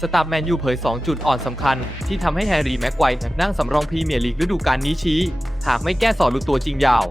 สตาร์แมนยูเผย 2 จุดอ่อนสำคัญ ที่ทำให้แฮร์รี่แม็กไกวร์นั่งสำรองพรีเมียร์ลีกฤดูกาลนี้ชี้ หากไม่แก้สอดรูตัวจริงยาว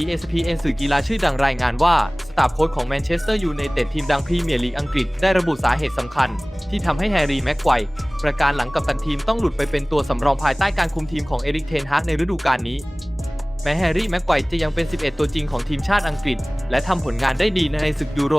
ESPN สื่อกีฬาชื่อดังรายงานว่า สตาฟโค้ชของแมนเชสเตอร์ยูไนเต็ดทีมดังพรีเมียร์ลีกอังกฤษได้ระบุสาเหตุสำคัญ ที่ทำให้แฮร์รี่แม็กไกวร์ประการหลังกับตันทีมต้องหลุดไปเป็นตัวสำรองภายใต้การคุมทีมของเอริกเทนฮากในฤดูกาลนี้ แม้แฮร์รี่แม็กไกว์จะยังเป็น 11 ตัวจริงของทีมชาติอังกฤษ และทำผลงานได้ดีในศึกยูโร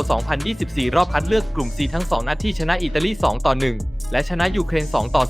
2024 รอบคัดเลือกกลุ่ม C ทั้ง 2 นัดที่ชนะอิตาลี 2 ต่อ 1 และชนะยูเครน 2 ต่อ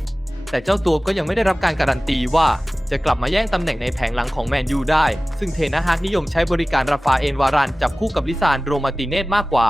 0 แต่เจ้าตัวก็ยังไม่ได้รับการการันตีว่า จะกลับมาแย่งตำแหน่งในแผงหลังของแมนยูได้ ซึ่งเทนะฮากนิยมใช้บริการราฟาเอลวารานจับคู่กับลิซานโรมาติเนสมากกว่า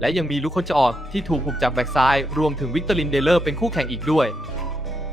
และยังมีลูกโคชออกที่ถูกหุบจากแบ็กซ้าย รวมถึงวิกตอรินเดเลอร์เป็นคู่แข่งอีกด้วย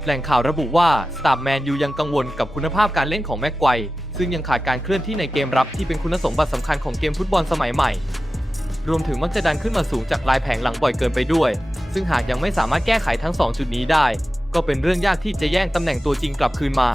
แหล่งข่าวระบุว่าสตาร์แมนยูยังกังวลกับคุณภาพการเล่นของแม็กไกว์ซึ่งยังขาดการเคลื่อนที่ในเกมรับที่เป็นคุณสมบัติสำคัญของเกมฟุตบอลสมัยใหม่ รวมถึงมักจะดันขึ้นมาสูงจากลายแผงหลังบ่อยเกินไปด้วย ซึ่งหากยังไม่สามารถแก้ไขทั้ง 2 จุดนี้ได้ ก็เป็นเรื่องยากที่จะแย่งตำแหน่งตัวจริงกลับคืนมา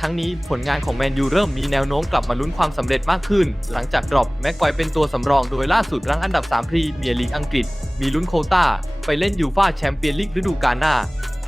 ทั้งนี้ผลงานของแมนยูเริ่มมีแนวโน้มกลับมาลุ้นความสำเร็จมากขึ้น หลังจากดรอปแม็กไกว์เป็นตัวสำรองโดยล่าสุดรั้งอันดับ3พรีเมียร์ลีกอังกฤษ มีลุ้นโคต้าไปเล่นยูฟ่าแชมเปี้ยนลีกฤดูกาลหน้า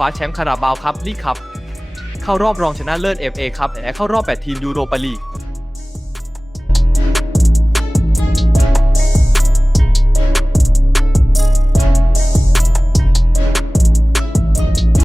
ว้าแชมป์คาราบาวครับลีกครับ เข้ารอบรองชนะเลิศ FA ครับและเข้ารอบ 8 ทีมยูโรปาลีก